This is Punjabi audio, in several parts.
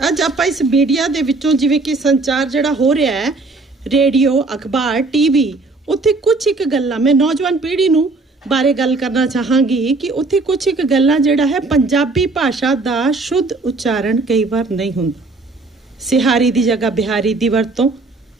ਅੱਜ ਆਪਾਂ ਇਸ ਮੀਡੀਆ ਦੇ ਵਿੱਚੋਂ ਜਿਵੇਂ ਕਿ ਸੰਚਾਰ ਜਿਹੜਾ ਹੋ ਰਿਹਾ ਹੈ, ਰੇਡੀਓ, ਅਖਬਾਰ, ਟੀਵੀ, ਉੱਥੇ ਕੁਝ ਇੱਕ ਗੱਲਾਂ, ਮੈਂ ਨੌਜਵਾਨ ਪੀੜ੍ਹੀ ਨੂੰ ਬਾਰੇ ਗੱਲ ਕਰਨਾ ਚਾਹਾਂਗੀ ਕਿ ਉੱਥੇ ਕੁਝ ਇੱਕ ਗੱਲਾਂ ਜਿਹੜਾ ਹੈ ਪੰਜਾਬੀ ਭਾਸ਼ਾ ਦਾ ਸ਼ੁੱਧ ਉਚਾਰਨ ਕਈ ਵਾਰ ਨਹੀਂ ਹੁੰਦਾ। ਸਿਹਾਰੀ ਦੀ ਜਗ੍ਹਾ ਬਿਹਾਰੀ ਦੀ ਵਰਤੋਂ,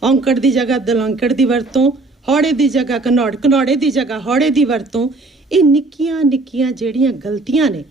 ਔਂਕੜ ਦੀ ਜਗ੍ਹਾ ਦਲੰਕੜ ਦੀ ਵਰਤੋਂ, ਹੌੜੇ ਦੀ ਜਗ੍ਹਾ ਕਨੌੜ ਕਨੌੜੇ ਦੀ ਜਗ੍ਹਾ ਹੌੜੇ ਦੀ ਵਰਤੋਂ, ਇਹ ਨਿੱਕੀਆਂ ਨਿੱਕੀਆਂ ਜਿਹੜੀਆਂ ਗਲਤੀਆਂ ਨੇ,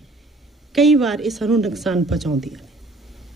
ਕਈ ਵਾਰ ਇਹ ਸਾਨੂੰ ਨੁਕਸਾਨ ਪਹੁੰਚਾਉਂਦੀਆਂ ਨੇ।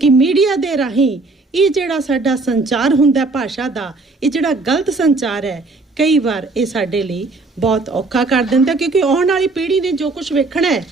ਕਿ ਮੀਡੀਆ ਦੇ ਰਾਹੀਂ ਇਹ ਜਿਹੜਾ ਸਾਡਾ ਸੰਚਾਰ ਹੁੰਦਾ ਭਾਸ਼ਾ ਦਾ, ਇਹ ਜਿਹੜਾ ਗਲਤ ਸੰਚਾਰ ਹੈ, ਕਈ ਵਾਰ ਇਹ ਸਾਡੇ ਲਈ ਬਹੁਤ ਔਖਾ ਕਰ ਦਿੰਦਾ ਕਿਉਂਕਿ ਆਉਣ ਵਾਲੀ ਪੀੜ੍ਹੀ ਨੇ ਜੋ ਕੁਝ ਵੇਖਣਾ ਹੈ,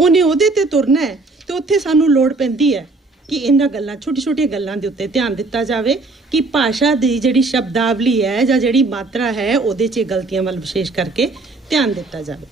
ਉਹਨੇ ਉਹਦੇ ਤੇ ਤੁਰਨਾ ਹੈ ਤੇ ਉੱਥੇ ਸਾਨੂੰ ਲੋੜ ਪੈਂਦੀ ਹੈ ਕਿ ਇਹਨਾਂ ਗੱਲਾਂ ਛੋਟੀ ਛੋਟੀਆਂ ਗੱਲਾਂ ਦੇ ਉੱਤੇ ਧਿਆਨ ਦਿੱਤਾ ਜਾਵੇ ਕਿ ਭਾਸ਼ਾ ਦੀ ਜਿਹੜੀ ਸ਼ਬਦਾਵਲੀ ਹੈ ਜਾਂ ਜਿਹੜੀ ਮਾਤਰਾ ਹੈ, ਉਹਦੇ 'ਚ ਇਹ ਗਲਤੀਆਂ ਵੱਲ ਵਿਸ਼ੇਸ਼ ਕਰਕੇ ਧਿਆਨ ਦਿੱਤਾ ਜਾਵੇ।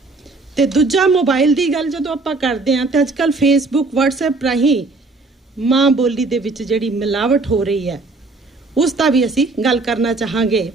ਤੇ ਦੂਜਾ ਮੋਬਾਈਲ ਦੀ ਗੱਲ ਜਦੋਂ ਆਪਾਂ ਕਰਦੇ ਹਾਂ, ਤੇ ਅੱਜਕੱਲ ਫੇਸਬੁੱਕ WhatsApp ਰਾਹੀਂ ਮਾਂ ਬੋਲੀ ਦੇ ਵਿੱਚ ਜਿਹੜੀ ਮਿਲਾਵਟ ਹੋ ਰਹੀ ਹੈ, ਉਸ ਦਾ ਵੀ ਅਸੀਂ ਗੱਲ ਕਰਨਾ ਚਾਹਾਂਗੇ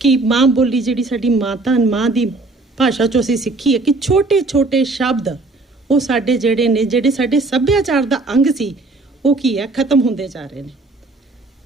ਕਿ ਮਾਂ ਬੋਲੀ ਜਿਹੜੀ ਸਾਡੀ ਮਾਤਾ ਮਾਂ ਦੀ ਭਾਸ਼ਾ ਚੋਂ ਅਸੀਂ ਸਿੱਖੀ ਹੈ ਕਿ ਛੋਟੇ ਛੋਟੇ ਸ਼ਬਦ ਉਹ ਸਾਡੇ ਜਿਹੜੇ ਨੇ, ਜਿਹੜੇ ਸਾਡੇ ਸੱਭਿਆਚਾਰ ਦਾ ਅੰਗ ਸੀ, ਉਹ ਕੀ ਹੈ? ਖਤਮ ਹੁੰਦੇ ਜਾ ਰਹੇ ਨੇ।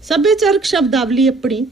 ਸੱਭਿਆਚਾਰਕ ਸ਼ਬਦਾਵਲੀ ਆਪਣੀ,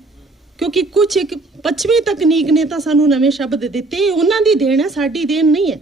ਕਿਉਂਕਿ ਕੁਝ ਇੱਕ ਪੱਛਮੀ ਤਕਨੀਕ ਨੇ ਤਾਂ ਸਾਨੂੰ ਨਵੇਂ ਸ਼ਬਦ ਦਿੱਤੇ ਉਹਨਾਂ ਦੀ ਦੇਣ ਹੈ, ਸਾਡੀ ਦੇਣ ਨਹੀਂ ਹੈ।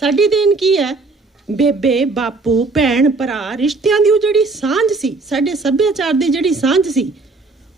ਸਾਡੀ ਦੇਣ ਕੀ ਹੈ? ਬੇਬੇ, ਬਾਪੂ, ਭੈਣ, ਭਰਾ, ਰਿਸ਼ਤਿਆਂ ਦੀ ਉਹ ਜਿਹੜੀ ਸਾਂਝ ਸੀ, ਸਾਡੇ ਸੱਭਿਆਚਾਰ ਦੀ ਜਿਹੜੀ ਸਾਂਝ ਸੀ,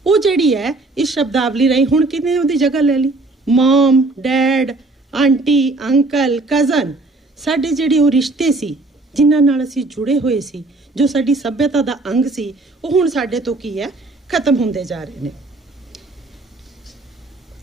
ਉਹ ਜਿਹੜੀ ਹੈ, ਇਸ ਸ਼ਬਦਾਵਲੀ ਰਾਹੀਂ ਹੁਣ ਕਿਨੇ ਉਹਦੀ ਜਗ੍ਹਾ ਲੈ ਲਈ? Mum, dad, aunty, uncle, cousin, ਸਾਡੇ ਜਿਹੜੇ ਉਹ ਰਿਸ਼ਤੇ ਸੀ, ਜਿਨ੍ਹਾਂ ਨਾਲ ਅਸੀਂ ਜੁੜੇ ਹੋਏ ਸੀ, ਜੋ ਸਾਡੀ ਸੱਭਿਅਤਾ ਦਾ ਅੰਗ ਸੀ, ਉਹ ਹੁਣ ਸਾਡੇ ਤੋਂ ਕੀ ਹੈ? ਖਤਮ ਹੁੰਦੇ ਜਾ ਰਹੇ ਨੇ।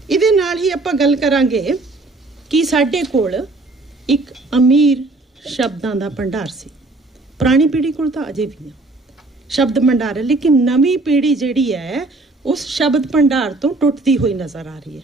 ਇਹਦੇ ਨਾਲ ਹੀ ਆਪਾਂ ਗੱਲ ਕਰਾਂਗੇ ਕਿ ਸਾਡੇ ਕੋਲ ਇੱਕ ਅਮੀਰ ਸ਼ਬਦਾਂ ਦਾ ਭੰਡਾਰ ਸੀ। ਪੁਰਾਣੀ ਪੀੜ੍ਹੀ ਕੋਲ ਤਾਂ ਅਜੇ ਵੀ ਆ। ਸ਼ਬਦ ਭੰਡਾਰ ਹੈ, ਲੇਕਿਨ ਨਵੀਂ ਪੀੜ੍ਹੀ ਜਿਹੜੀ ਹੈ, ਉਸ ਸ਼ਬਦ ਭੰਡਾਰ ਤੋਂ ਟੁੱਟਦੀ ਹੋਈ ਨਜ਼ਰ ਆ ਰਹੀ ਹੈ।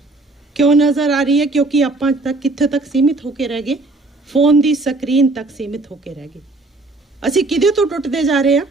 ਕਿਉਂ ਨਜ਼ਰ ਆ ਰਹੀ ਹੈ? ਕਿਉਂਕਿ ਆਪਾਂ ਤੱਕ ਕਿੱਥੇ ਤੱਕ ਸੀਮਿਤ ਹੋ ਕੇ ਰਹਿ ਗਏ? ਫੋਨ ਦੀ ਸਕਰੀਨ ਤੱਕ ਸੀਮਿਤ ਹੋ ਕੇ ਰਹਿ ਗਏ। ਅਸੀਂ ਕਿਹਦੇ ਤੋਂ ਟੁੱਟਦੇ ਜਾ ਰਹੇ ਹਾਂ?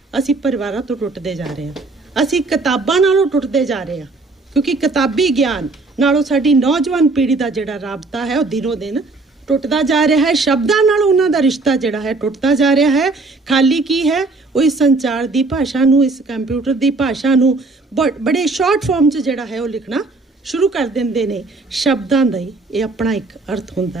ਅਸੀਂ ਪਰਿਵਾਰਾਂ ਤੋਂ ਟੁੱਟਦੇ ਜਾ ਰਹੇ ਹਾਂ। ਅਸੀਂ ਕਿਤਾਬਾਂ ਨਾਲੋਂ ਟੁੱਟਦੇ ਜਾ ਰਹੇ ਹਾਂ। ਕਿਉਂਕਿ ਕਿਤਾਬੀ ਗਿਆਨ ਨਾਲੋਂ ਸਾਡੀ ਨੌਜਵਾਨ ਪੀੜ੍ਹੀ ਦਾ ਜਿਹੜਾ ਰਾਬਤਾ ਹੈ, ਉਹ ਦਿਨੋ ਦਿਨ ਟੁੱਟਦਾ ਜਾ ਰਿਹਾ ਹੈ। ਸ਼ਬਦਾਂ ਨਾਲ ਉਹਨਾਂ ਦਾ ਰਿਸ਼ਤਾ ਜਿਹੜਾ ਹੈ, ਟੁੱਟਦਾ ਜਾ ਰਿਹਾ ਹੈ। ਖਾਲੀ ਕੀ ਹੈ? ਉਹ ਇਸ ਸੰਚਾਰ ਦੀ ਭਾਸ਼ਾ ਨੂੰ, ਇਸ ਕੰਪਿਊਟਰ ਦੀ ਭਾਸ਼ਾ ਨੂੰ ਬ- ਬੜੇ ਸ਼ਾਰਟ ਫਾਰਮ 'ਚ ਜਿਹੜਾ ਹੈ ਉਹ ਲਿਖਣਾ ਸ਼ੁਰੂ ਕਰ ਦਿੰਦੇ ਨੇ। ਸ਼ਬਦਾਂ ਦਾ ਹੀ ਇਹ ਆਪਣਾ ਇੱਕ ਅਰਥ ਹੁੰਦਾ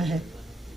ਹੈ।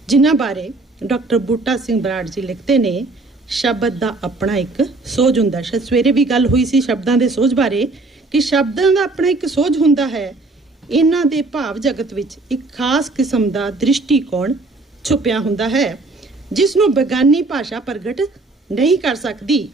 ਜਿਨ੍ਹਾਂ ਬਾਰੇ ਡਾਕਟਰ ਬੂਟਾ ਸਿੰਘ ਬਰਾੜ ਜੀ ਲਿਖਦੇ ਨੇ, ਸ਼ਬਦ ਦਾ ਆਪਣਾ ਇੱਕ ਸੋਝ ਹੁੰਦਾ ਹੈ। ਸ਼ਾਇਦ ਸਵੇਰੇ ਵੀ ਗੱਲ ਹੋਈ ਸੀ ਸ਼ਬਦਾਂ ਦੇ ਸੋਝ ਬਾਰੇ ਕਿ ਸ਼ਬਦਾਂ ਦਾ ਆਪਣਾ ਇੱਕ ਸੋਝ ਹੁੰਦਾ ਹੈ। ਇਹਨਾਂ ਦੇ ਭਾਵ ਜਗਤ ਵਿੱਚ ਇੱਕ ਖਾਸ ਕਿਸਮ ਦਾ ਦ੍ਰਿਸ਼ਟੀਕੋਣ ਛੁਪਿਆ ਹੁੰਦਾ ਹੈ ਜਿਸ ਨੂੰ ਬੇਗਾਨੀ ਭਾਸ਼ਾ ਪ੍ਰਗਟ ਨਹੀਂ ਕਰ ਸਕਦੀ।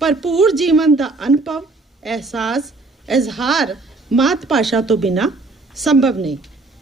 ਭਰਪੂਰ ਜੀਵਨ ਦਾ ਅਨੁਭਵ, ਅਹਿਸਾਸ, ਇਜ਼ਹਾਰ ਮਾਤ ਭਾਸ਼ਾ ਤੋਂ ਬਿਨਾ ਸੰਭਵ ਨਹੀਂ।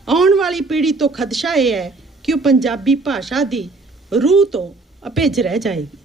ਆਉਣ ਵਾਲੀ ਪੀੜ੍ਹੀ ਤੋਂ ਖਦਸ਼ਾ ਇਹ ਹੈ ਕਿ ਉਹ ਪੰਜਾਬੀ ਭਾਸ਼ਾ ਦੀ ਰੂਹ ਤੋਂ ਅਭਿੱਜ ਰਹਿ ਜਾਏਗੀ।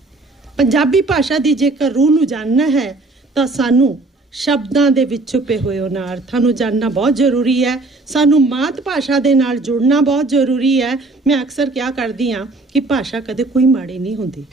ਪੰਜਾਬੀ ਭਾਸ਼ਾ ਦੀ ਜੇਕਰ ਰੂਹ ਨੂੰ ਜਾਣਨਾ ਹੈ, ਤਾਂ ਸਾਨੂੰ ਸ਼ਬਦਾਂ ਦੇ ਵਿੱਚ ਛੁਪੇ ਹੋਏ ਉਹਨਾਂ ਅਰਥਾਂ ਨੂੰ ਜਾਣਨਾ ਬਹੁਤ ਜ਼ਰੂਰੀ ਹੈ। ਸਾਨੂੰ ਮਾਤ ਭਾਸ਼ਾ ਦੇ ਨਾਲ ਜੁੜਨਾ ਬਹੁਤ ਜ਼ਰੂਰੀ ਹੈ। ਮੈਂ ਅਕਸਰ ਕਿਹਾ ਕਰਦੀ ਹਾਂ ਕਿ ਭਾਸ਼ਾ ਕਦੇ ਕੋਈ ਮਾੜੀ ਨਹੀਂ ਹੁੰਦੀ।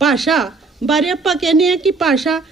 ਭਾਸ਼ਾ ਬਾਰੇ ਆਪਾਂ ਕਹਿੰਦੇ ਆ ਕਿ ਭਾਸ਼ਾ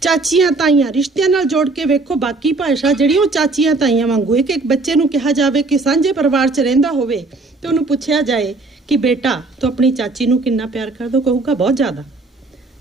ਚਾਚੀਆਂ ਤਾਈਆਂ ਰਿਸ਼ਤਿਆਂ ਨਾਲ ਜੋੜ ਕੇ ਵੇਖੋ, ਬਾਕੀ ਭਾਸ਼ਾ ਜਿਹੜੀ ਉਹ ਚਾਚੀਆਂ ਤਾਈਆਂ ਵਾਂਗੂ, ਇੱਕ ਇੱਕ ਬੱਚੇ ਨੂੰ ਕਿਹਾ ਜਾਵੇ ਕਿ ਸਾਂਝੇ ਪਰਿਵਾਰ 'ਚ ਰਹਿੰਦਾ ਹੋਵੇ ਤੇ ਉਹਨੂੰ ਪੁੱਛਿਆ ਜਾਏ ਕਿ ਬੇਟਾ ਤੂੰ ਆਪਣੀ ਚਾਚੀ ਨੂੰ ਕਿੰਨਾ ਪਿਆਰ ਕਰਦਾ ਕਹੂਗਾ ਬਹੁਤ ਜ਼ਿਆਦਾ।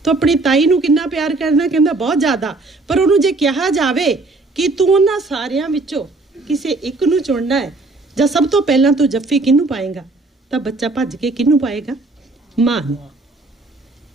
ਤੂੰ ਆਪਣੀ ਤਾਈ ਨੂੰ ਕਿੰਨਾ ਪਿਆਰ ਕਰਦਾ ਕਹਿੰਦਾ ਬਹੁਤ ਜ਼ਿਆਦਾ। ਪਰ ਉਹਨੂੰ ਜੇ ਕਿਹਾ ਜਾਵੇ ਕਿ ਤੂੰ ਉਹਨਾਂ ਸਾਰਿਆਂ ਵਿੱਚੋਂ ਕਿਸੇ ਇੱਕ ਨੂੰ ਚੁਣਨਾ ਹੈ, ਜਾਂ ਸਭ ਤੋਂ ਪਹਿਲਾਂ ਤੂੰ ਜੱਫੀ ਕਿਹਨੂੰ ਪਾਏਗਾ? ਤਾਂ ਬੱਚਾ ਭੱਜ ਕੇ ਕਿਹਨੂੰ ਪਾਏਗਾ? ਮਾਂ ਨੂੰ।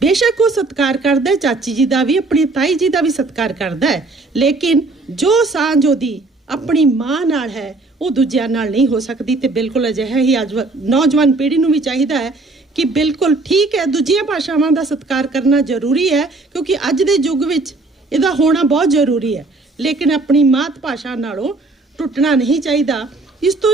ਬੇਸ਼ੱਕ ਉਹ ਸਤਿਕਾਰ ਕਰਦਾ ਹੈ, ਚਾਚੀ ਜੀ ਦਾ ਵੀ, ਆਪਣੀ ਤਾਈ ਜੀ ਦਾ ਵੀ ਸਤਿਕਾਰ ਕਰਦਾ ਹੈ। ਲੇਕਿਨ ਜੋ ਸਾਂਝ ਉਹਦੀ ਆਪਣੀ ਮਾਂ ਨਾਲ ਹੈ, ਉਹ ਦੂਜਿਆਂ ਨਾਲ ਨਹੀਂ ਹੋ ਸਕਦੀ ਤੇ ਬਿਲਕੁਲ ਅਜਿਹਾ ਹੀ ਅੱਜ ਨੌਜਵਾਨ ਪੀੜ੍ਹੀ ਨੂੰ ਵੀ ਚਾਹੀਦਾ ਹੈ ਕਿ ਬਿਲਕੁਲ ਠੀਕ ਹੈ, ਦੂਜੀਆਂ ਭਾਸ਼ਾਵਾਂ ਦਾ ਸਤਿਕਾਰ ਕਰਨਾ ਜ਼ਰੂਰੀ ਹੈ, ਕਿਉਂਕਿ ਅੱਜ ਦੇ ਯੁੱਗ ਵਿੱਚ ਇਹਦਾ ਹੋਣਾ ਬਹੁਤ ਜ਼ਰੂਰੀ ਹੈ। ਲੇਕਿਨ ਆਪਣੀ ਮਾਤ ਭਾਸ਼ਾ ਨਾਲੋਂ ਟੁੱਟਣਾ ਨਹੀਂ ਚਾਹੀਦਾ। ਇਸ ਤੋਂ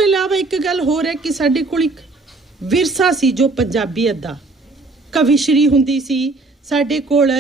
ਇਲਾਵਾ ਇੱਕ ਗੱਲ ਹੋਰ ਹੈ ਕਿ ਸਾਡੇ ਕੋਲ ਇੱਕ ਵਿਰਸਾ ਸੀ ਜੋ ਪੰਜਾਬੀਅਤ ਦਾ। ਕਵਿਸ਼ਰੀ ਹੁੰਦੀ ਸੀ, ਸਾਡੇ ਕੋਲ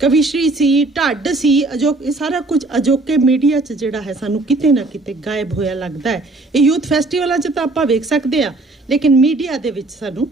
ਕਵਿਸ਼ਰੀ ਸੀ, ਢੱਡ ਸੀ ਅਜੋ ਇਹ ਸਾਰਾ ਕੁਝ ਅਜੋਕੇ ਮੀਡੀਆ 'ਚ ਜਿਹੜਾ ਹੈ ਸਾਨੂੰ ਕਿਤੇ ਨਾ ਕਿਤੇ ਗਾਇਬ ਹੋਇਆ ਲੱਗਦਾ ਹੈ। ਇਹ ਯੂਥ ਫੈਸਟੀਵਲਾਂ 'ਚ ਤਾਂ ਆਪਾਂ ਵੇਖ ਸਕਦੇ ਆ ਲੇਕਿਨ ਮੀਡੀਆ ਦੇ ਵਿੱਚ ਸਾਨੂੰ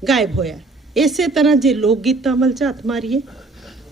ਗਾਇਬ ਹੋਇਆ ਇਸੇ ਤਰ੍ਹਾਂ ਜੇ ਲੋਕ ਗੀਤਾਂ ਵੱਲ ਝਾਤ ਮਾਰੀਏ,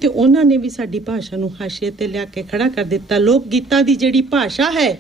ਤੇ ਉਹਨਾਂ ਨੇ ਵੀ ਸਾਡੀ ਭਾਸ਼ਾ ਨੂੰ ਹਾਸ਼ੀਏ ਤੇ ਲਿਆ ਕੇ ਖੜਾ ਕਰ ਦਿੱਤਾ। ਲੋਕ ਗੀਤਾਂ ਦੀ ਜਿਹੜੀ ਭਾਸ਼ਾ ਹੈ,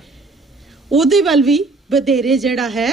ਉਹਦੇ ਵੱਲ ਵੀ ਵਧੇਰੇ ਜਿਹੜਾ ਹੈ,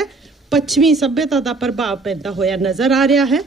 ਪੱਛਮੀ ਸਭਿਅਤਾ ਦਾ ਪ੍ਰਭਾਵ ਪੈਂਦਾ ਹੋਇਆ ਨਜ਼ਰ ਆ ਰਿਹਾ ਹੈ।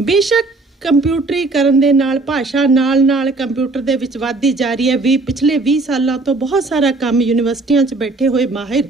ਬੇਸ਼ੱਕ ਕੰਪਿਊਟਰੀਕਰਨ ਦੇ ਨਾਲ, ਭਾਸ਼ਾ ਨਾਲ ਨਾਲ ਕੰਪਿਊਟਰ ਦੇ ਵਿੱਚ ਵੱਧਦੀ ਜਾ ਰਹੀ ਹੈ। ਵੀ ਪਿਛਲੇ 20 ਸਾਲਾਂ ਤੋਂ ਬਹੁਤ ਸਾਰਾ ਕੰਮ ਯੂਨੀਵਰਸਿਟੀਆਂ 'ਚ ਬੈਠੇ ਹੋਏ ਮਾਹਿਰ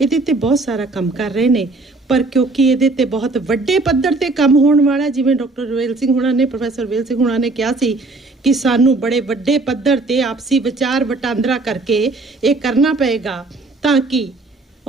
ਇਹਦੇ ਤੇ ਬਹੁਤ ਸਾਰਾ ਕੰਮ ਕਰ ਰਹੇ ਨੇ। ਪਰ ਕਿਉਂਕਿ ਇਹਦੇ ਤੇ ਬਹੁਤ ਵੱਡੇ ਪੱਧਰ ਤੇ ਕੰਮ ਹੋਣ ਵਾਲਾ ਜਿਵੇਂ ਡਾਕਟਰ ਰਵੇਲ ਸਿੰਘ ਹੁਣਾਂ ਨੇ, ਪ੍ਰੋਫੈਸਰ ਵੇਲ ਸਿੰਘ ਹੁਣਾਂ ਨੇ ਕਿਹਾ ਸੀ ਕਿ ਸਾਨੂੰ ਬੜੇ ਵੱਡੇ ਪੱਧਰ ਤੇ ਆਪਸੀ ਵਿਚਾਰ ਵਟਾਂਦਰਾ ਕਰਕੇ ਇਹ ਕਰਨਾ ਪਏਗਾ ਤਾਂ ਕਿ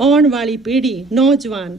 ਆਉਣ ਵਾਲੀ ਪੀੜ੍ਹੀ, ਨੌਜਵਾਨ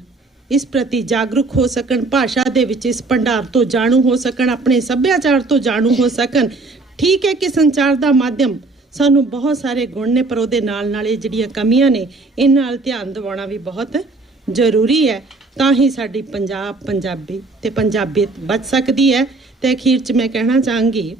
ਇਸ ਪ੍ਰਤੀ ਜਾਗਰੂਕ ਹੋ ਸਕਣ, ਭਾਸ਼ਾ ਦੇ ਵਿੱਚ ਇਸ ਭੰਡਾਰ ਤੋਂ ਜਾਣੂ ਹੋ ਸਕਣ, ਆਪਣੇ ਸੱਭਿਆਚਾਰ ਤੋਂ ਜਾਣੂ ਹੋ ਸਕਣ। ਠੀਕ ਹੈ ਕਿ ਸੰਚਾਰ ਦਾ ਮਾਧਿਅਮ ਸਾਨੂੰ ਬਹੁਤ ਸਾਰੇ ਗੁਣ ਨੇ, ਪਰ ਉਹਦੇ ਨਾਲ ਨਾਲ ਇਹ ਜਿਹੜੀਆਂ ਕਮੀਆਂ ਨੇ ਇਹਨਾਂ ਨਾਲ ਧਿਆਨ ਦਿਵਾਉਣਾ ਵੀ ਬਹੁਤ ਜ਼ਰੂਰੀ ਹੈ। ਤਾਂ ਹੀ ਸਾਡੀ ਪੰਜਾਬ ਪੰਜਾਬੀ ਤੇ ਪੰਜਾਬੀਅਤ ਬਚ ਸਕਦੀ ਹੈ। ਤੇ ਅਖੀਰ 'ਚ ਮੈਂ ਕਹਿਣਾ ਚਾਹਾਂਗੀ,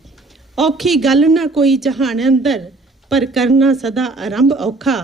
ਔਖੀ ਗੱਲ ਨਾ ਕੋਈ ਜਹਾਨ ਅੰਦਰ, ਪਰ ਕਰਨਾ ਸਦਾ ਆਰੰਭ ਔਖਾ।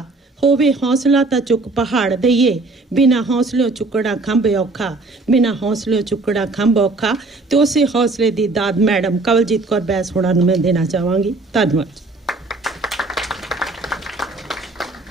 ਹੋਵੇ ਹੌਸਲਾ ਤਾਂ ਚੁੱਕ ਪਹਾੜ ਦਈਏ। ਬਿਨਾ ਹੌਸਲੇ ਚੁੱਕੜਾ ਖੰਭ ਔਖਾ। ਬਿਨਾ ਹੌਸਲੇ ਚੁੱਕੜਾ ਖੰਭ ਔਖਾ। ਤੇ ਉਸੇ ਹੌਸਲੇ ਦੀ ਦਾਦ ਮੈਡਮ ਕਵਲਜੀਤ ਕੌਰ ਬੈਸ ਹੋਣਾ ਨੂੰ ਮੈਂ ਦੇਣਾ ਚਾਹਾਂਗੀ। ਧੰਨਵਾਦ।